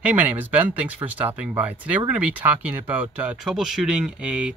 Hey, my name is Ben. Thanks for stopping by. Today we're going to be talking about uh, troubleshooting a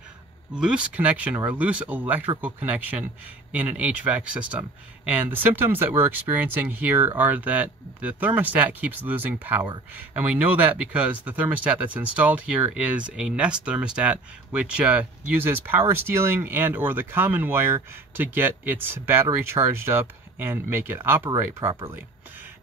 loose connection or a loose electrical connection in an HVAC system. And the symptoms that we're experiencing here are that the thermostat keeps losing power. And we know that because the thermostat that's installed here is a Nest thermostat, which uh, uses power stealing and or the common wire to get its battery charged up and make it operate properly.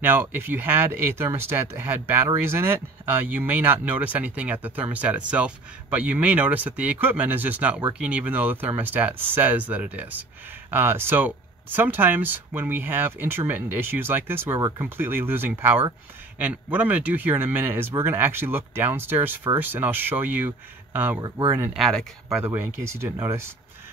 Now, if you had a thermostat that had batteries in it, uh, you may not notice anything at the thermostat itself, but you may notice that the equipment is just not working even though the thermostat says that it is. Uh, so sometimes when we have intermittent issues like this where we're completely losing power, and what I'm going to do here in a minute is we're going to actually look downstairs first and I'll show you, uh, we're, we're, in an attic by the way in case you didn't notice.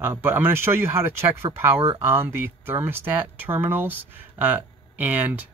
Uh, but I'm going to show you how to check for power on the thermostat terminals uh, and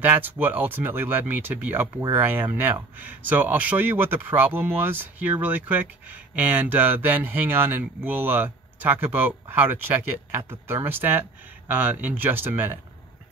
that's what ultimately led me to be up where I am now. So I'll show you what the problem was here really quick and uh, then hang on and we'll uh, talk about how to check it at the thermostat uh, in just a minute.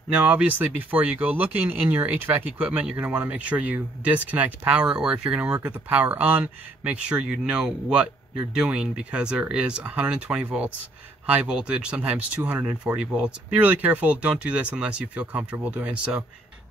Now obviously before you go looking in your HVAC equipment you're going to want to make sure you disconnect power or if you're going to work with the power on make sure you know what you're doing because there is 120 volts high voltage, sometimes 240 volts. Be really careful, don't do this unless you feel comfortable doing so.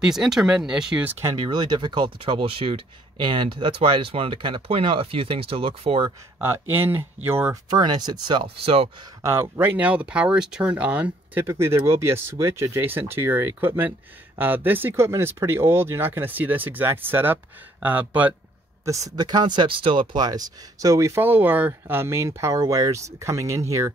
These intermittent issues can be really difficult to troubleshoot, and that's why I just wanted to kind of point out a few things to look for uh, in your furnace itself. So uh, right now the power is turned on. Typically there will be a switch adjacent to your equipment. Uh, this equipment is pretty old. You're not going to see this exact setup, uh, but the, the concept still applies. So we follow our uh, main power wires coming in here,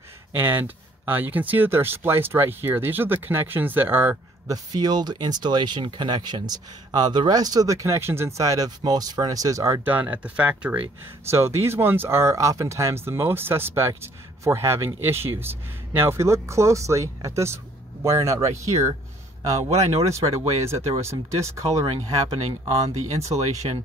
and uh, you can see that they're spliced right here. These are the connections that are the field installation connections. Uh, the rest of the connections inside of most furnaces are done at the factory. So these ones are oftentimes the most suspect for having issues. Now if we look closely at this wire nut right here, uh, what I noticed right away is that there was some discoloring happening on the insulation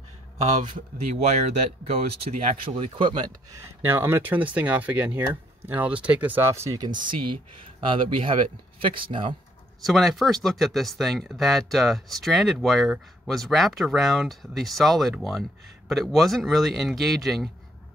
of the wire that goes to the actual equipment. Now I'm going to turn this thing off again here and I'll just take this off so you can see uh, that we have it fixed now. So when I first looked at this thing, that uh, stranded wire was wrapped around the solid one, but it wasn't really engaging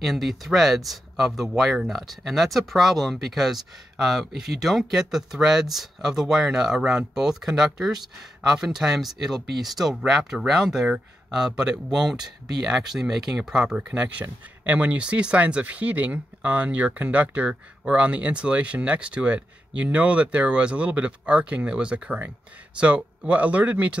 in the threads of the wire nut. And that's a problem because uh, if you don't get the threads of the wire nut around both conductors, oftentimes it'll be still wrapped around there, uh, but it won't be actually making a proper connection. And when you see signs of heating on your conductor or on the insulation next to it, you know that there was a little bit of arcing that was occurring. So what alerted me to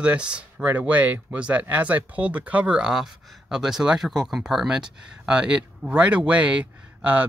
this right away was that as I pulled the cover off of this electrical compartment, uh, it right away uh,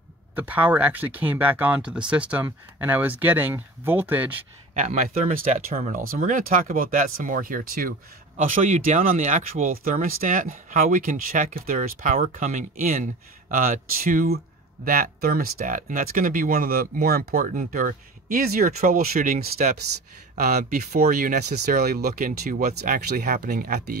the power actually came back onto the system and I was getting voltage at my thermostat terminals. And we're going to talk about that some more here too. I'll show you down on the actual thermostat how we can check if there is power coming in uh, to that thermostat. And that's going to be one of the more important or easier troubleshooting steps uh, before you necessarily look into what's actually happening at the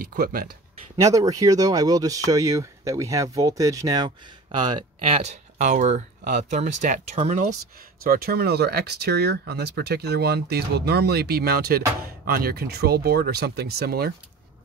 equipment. Now that we're here though, I will just show you that we have voltage now uh, at our uh, thermostat terminals. So our terminals are exterior on this particular one. These will normally be mounted on your control board or something similar.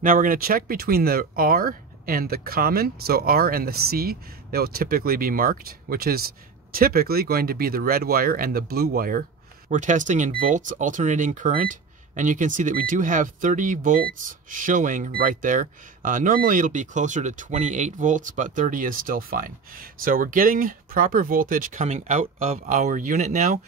Now we're going to check between the R and the common, so R and the C, they'll typically be marked, which is typically going to be the red wire and the blue wire. We're testing in volts alternating current and you can see that we do have 30 volts showing right there. Uh, normally it'll be closer to 28 volts, but 30 is still fine. So we're getting proper voltage coming out of our unit now,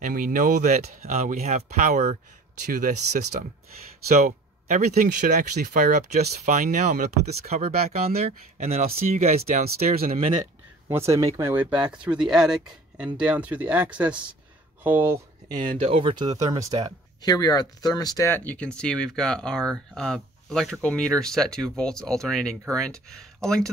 and we know that uh, we have power to this system. So everything should actually fire up just fine now. I'm gonna put this cover back on there, and then I'll see you guys downstairs in a minute once I make my way back through the attic and down through the access hole and over to the thermostat. Here we are at the thermostat. You can see we've got our uh, electrical meter set to volts alternating current. I'll link to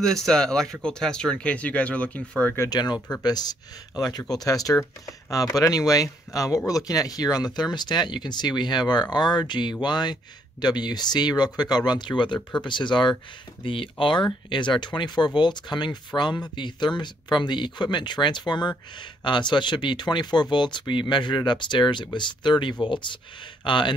this uh, electrical tester in case you guys are looking for a good general purpose electrical tester. Uh, but anyway, uh, what we're looking at here on the thermostat, you can see we have our R, G, Y, WC. Real quick, I'll run through what their purposes are. The R is our 24 volts coming from the thermos from the equipment transformer. Uh, so it should be 24 volts. We measured it upstairs. It was 30 volts. Uh, and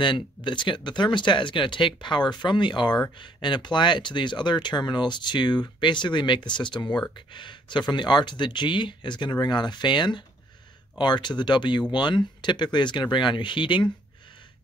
then the thermostat is going to take power from the R and apply it to these other terminals to basically make the system work. So from the R to the G is going to bring on a fan. R to the W1 typically is going to bring on your heating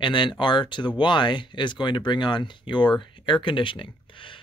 and then R to the Y is going to bring on your air conditioning.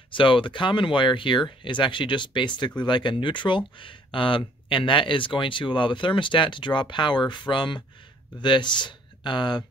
So the common wire here is actually just basically like a neutral, um, and that is going to allow the thermostat to draw power from this uh,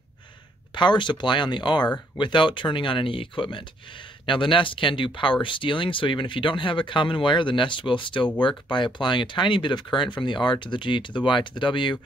power supply on the R without turning on any equipment. Now the Nest can do power stealing, so even if you don't have a common wire, the Nest will still work by applying a tiny bit of current from the R to the G to the Y to the W,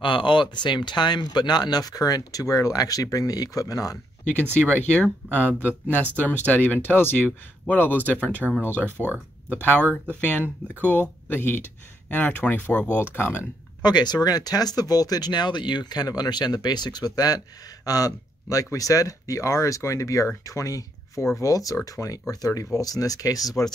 uh, all at the same time, but not enough current to where it'll actually bring the equipment on. You can see right here, uh, the Nest thermostat even tells you what all those different terminals are for. The power, the fan, the cool, the heat, and our 24 volt common. Okay, so we're going to test the voltage now that you kind of understand the basics with that. Uh, like we said, the R is going to be our 20 4 volts or 20 or 30 volts in this case is what it's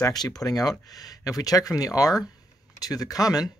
actually putting out. And if we check from the R to the common,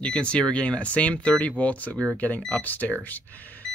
you can see we're getting that same 30 volts that we were getting upstairs.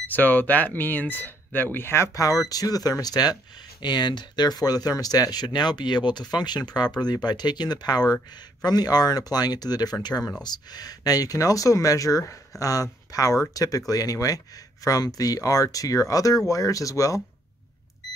So that means that we have power to the thermostat and therefore the thermostat should now be able to function properly by taking the power from the R and applying it to the different terminals. Now you can also measure uh, power, typically anyway, from the R to your other wires as well.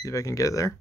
See if I can get it there.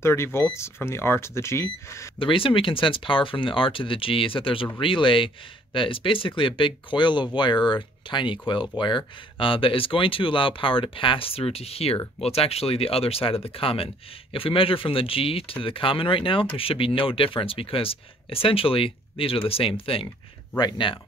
30 volts from the R to the G. The reason we can sense power from the R to the G is that there's a relay that is basically a big coil of wire, or a tiny coil of wire, uh, that is going to allow power to pass through to here. Well, it's actually the other side of the common. If we measure from the G to the common right now, there should be no difference because essentially these are the same thing right now.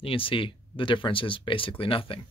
You can see the difference is basically nothing.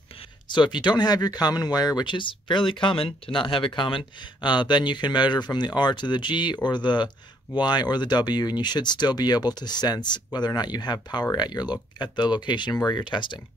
So if you don't have your common wire, which is fairly common to not have it common, uh, then you can measure from the R to the G or the Y or the W, and you should still be able to sense whether or not you have power at your at the location where you're testing.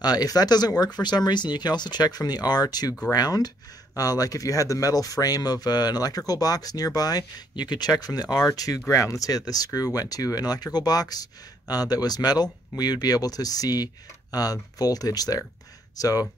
Uh, if that doesn't work for some reason, you can also check from the R to ground. Uh, like if you had the metal frame of uh, an electrical box nearby, you could check from the R to ground. Let's say that the screw went to an electrical box uh, that was metal, we would be able to see uh, voltage there. So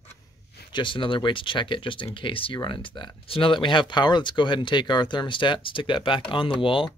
just another way to check it just in case you run into that. So now that we have power, let's go ahead and take our thermostat, stick that back on the wall.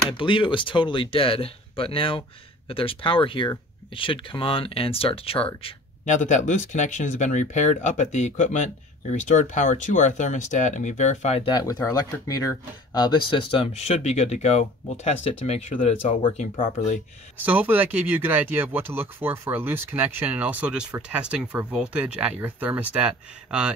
I believe it was totally dead, but now that there's power here, it should come on and start to charge. Now that that loose connection has been repaired up at the equipment, we restored power to our thermostat and we verified that with our electric meter. Uh, this system should be good to go. We'll test it to make sure that it's all working properly. So hopefully that gave you a good idea of what to look for for a loose connection and also just for testing for voltage at your thermostat. Uh,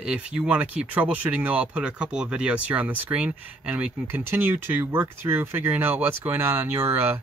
if you want to keep troubleshooting though, I'll put a couple of videos here on the screen and we can continue to work through figuring out what's going on on your, uh,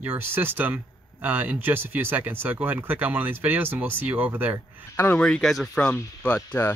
your system uh, in just a few seconds. So go ahead and click on one of these videos and we'll see you over there. I don't know where you guys are from, but uh,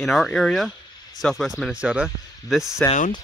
in our area, southwest Minnesota, this sound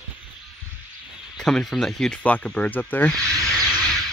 coming from that huge flock of birds up there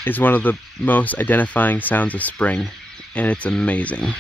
is one of the most identifying sounds of spring, and it's amazing.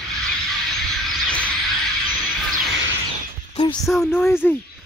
They're so noisy!